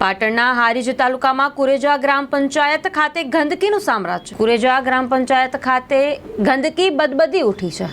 પાટણના હારીજ તાલુકામાં કુરેજા ગ્રામ પંચાયત ખાતે ગંદકીનું સામ્રાજ્ય કુરેજા ગ્રામ પંચાયત ખાતે ગંદકી બદબદી ઉઠી છે.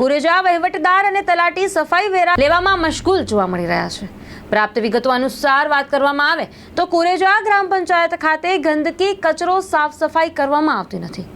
કુરેજા વહીવટદાર અને તલાટી સફાઈ વેરા લેવામાં મશગુલ જોવા મળી રહ્યા છે. પ્રાપ્ત વિગતો અનુસાર વાત કરવામાં આવે તો કુરેજા ગ્રામ પંચાયત ખાતે ગંદકી કચરો સાફ સફાઈ કરવામાં આવતી નથી.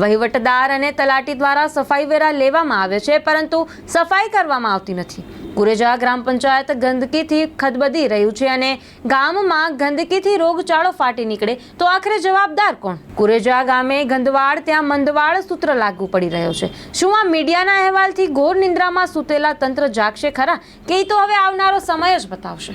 વહીવટદાર અને તલાટી દ્વારા સફાઈ વેરા લેવામાં આવે છે, પરંતુ સફાઈ કરવામાં આવતી નથી. કુરેજા ગ્રામ પંચાયત ગંદકીથી ખદબદી રહ્યું છે અને ગામમાં ગંદકીથી રોગચાળો ફાટી નીકળે, તો આખરે જવાબદાર કોણ? કુરેજા ગામે ગંદવાડ ત્યાં મંદવાડ સૂત્ર લાગુ પડી રહ્યો છે. શું આ મીડિયાના અહેવાલથી ઘોર નિંદ્રામાં સૂતેલા તંત્ર જાગશે ખરા? કે તો હવે આવનારો સમય જ બતાવશે.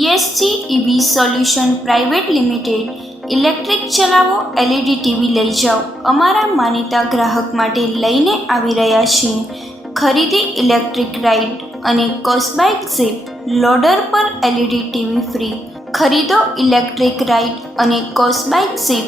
ESG EV solution private limited electric ચલાવો એલઈડી ટીવી લઈ જાઓ. અમારા માનીતા ગ્રાહક માટે લઈને આવી રહ્યા છીએ. ખરીદી ઇલેક્ટ્રિક રાઇડ અને કોસ્બાઇક ઝીપ, લોડર પર એલઈડી ટીવી ફ્રી. ખરીદો ઇલેક્ટ્રિક રાઇડ અને કોસ્બાઇક ઝીપ.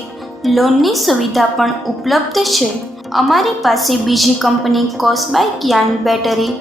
લોનની સુવિધા પણ ઉપલબ્ધ છે. અમારી પાસે બીજી કંપની કોસ્બાઇક યાન બેટરી,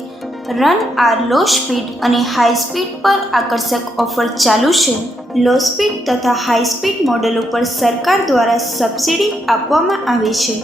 રન આર લો સ્પીડ અને હાઈ સ્પીડ પર આકર્ષક ઓફર ચાલુ છે. લો સ્પીડ તથા હાઈ સ્પીડ મોડેલ ઉપર સરકાર દ્વારા સબસિડી આપવામાં આવે છે.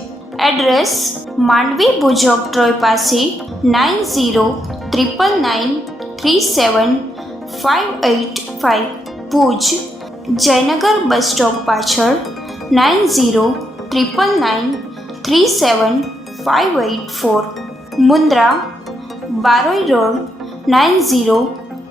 એડ્રેસ માંડવી ભુજોગ ટ્રોય પાસે nine zero triple nine three seven five eight five Bhuj, Jaynagar bus stop પાછળ nine zero triple nine three seven five eight four Mundra, Baroi road nine zero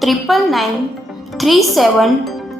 triple nine three seven